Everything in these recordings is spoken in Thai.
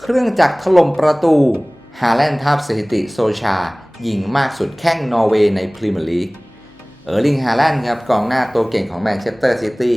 เครื่องจักรถล่มประตู ฮาแลนด์ทับสถิติโซชา ยิงมากสุดแข้งนอร์เวย์ในพรีเมียร์ลีก เออร์ลิงฮาแลนด์ครับกองหน้าตัวเก่งของแมนเชสเตอร์ซิตี้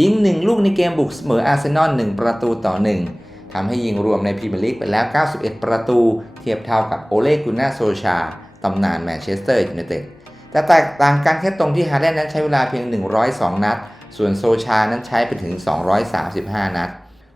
ยิง 1 ลูกในเกมบุกเสมออาร์เซนอล 1 ประตูต่อ 1 ทำให้ยิงรวมในพรีเมียร์ลีกไปแล้ว 91 ประตู เทียบเท่ากับโอเลกุน่าโซชา ตำนานแมนเชสเตอร์ยูไนเต็ดแต่แตกต่างกันแค่ตรงที่ฮาแลนด์นั้นใช้เวลาเพียง 102 นัด ส่วนโซชานั้นใช้ไปถึง 235 นัด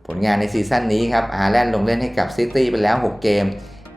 ผลงานในซีซั่นนี้ครับฮาแลนด์ลงเล่นให้กับซิตี้ไปแล้ว 6 เกม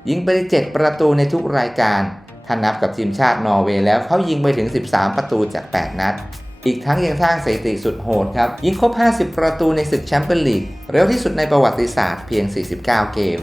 ยิงไป 7 ประตูในทุกรายการถ้านับกับทีมชาตินอร์เวย์แล้วเขายิงไปถึง 13 ประตูจาก 8 นัด อีกทั้งยังสร้างสถิติสุดโหดครับ ยิงครบ 50 ประตูในศึกแชมเปี้ยนลีก เร็วที่สุดในประวัติศาสตร์เพียง 49 เกม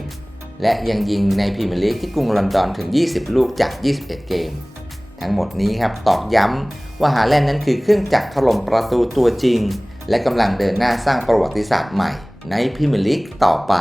และยังยิงในพรีเมียร์ลีกที่กรุงลอนดอนถึง 20 ลูกจาก 21 เกม ทั้งหมดนี้ครับตอกย้ำว่าฮาแลนด์นั้นคือเครื่องจักรถล่มประตูตัวจริง และกำลังเดินหน้าสร้างประวัติศาสตร์ใหม่ ในพรีเมียร์ลีกต่อไป